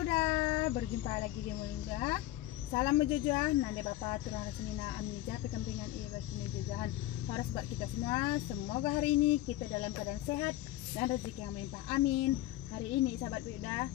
Pauda, berjumpa lagi di Mulia. Salam menjajah, nande bapa turun rasinina aminija pekampingan iya basini jajahan. Horas buat kita semua, semoga hari ini kita dalam keadaan sehat dan rezeki yang melimpah. Amin. Hari ini sahabat Biuda,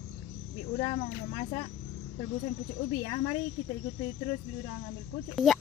Biuda mau memasak rebusan pucuk ubi ya. Mari kita ikuti terus Biuda ngambil pucuk. Iya.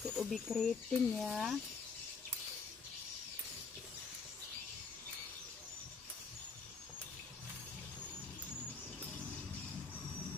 Pucuk ubi keriting ya.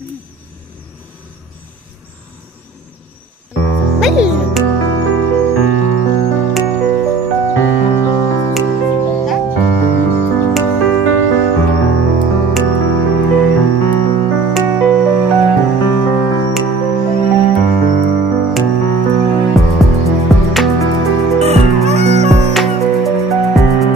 嗯，哎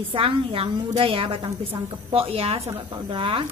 pisang yang muda ya, batang pisang kepok ya, sahabat Pauda.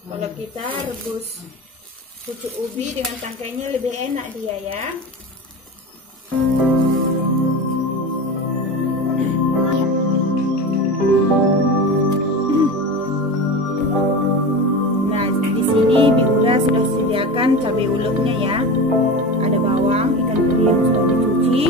Kalau kita rebus pucuk ubi dengan tangkainya lebih enak dia ya. Sini Bi Ula sudah sediakan cabai uleknya ya. Ada bawang, ikan teri yang sudah dicuci,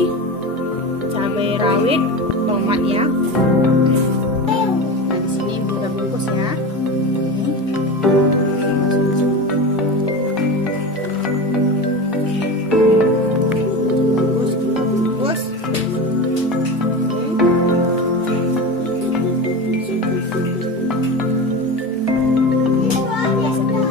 cabai rawit, tomat ya.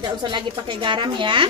Tidak usah lagi pakai garam ya.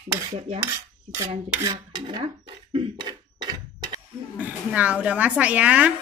Sudah siap ya. Kita lanjut makan ya. Nah, udah masak ya.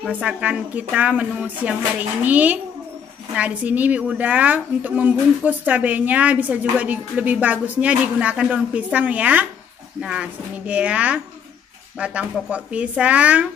Masakan kita menu siang hari ini. Nah, di sini udah untuk membungkus cabenya bisa juga di- lebih bagusnya digunakan daun pisang ya. Nah, sini dia batang pokok pisang,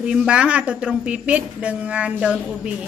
rimbang atau terung pipit dengan daun ubi.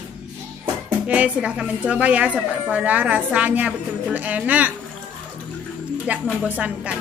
Oke, silahkan mencoba ya sahabat pada rasanya betul-betul enak, tidak membosankan.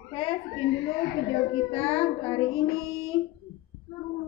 Oke, sekian dulu video kita hari ini.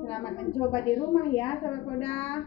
Selamat mencoba di rumah ya sahabat Pauda.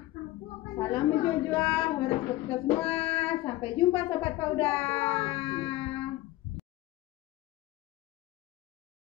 Salam harus kita semua. Sampai jumpa sahabat Pauda.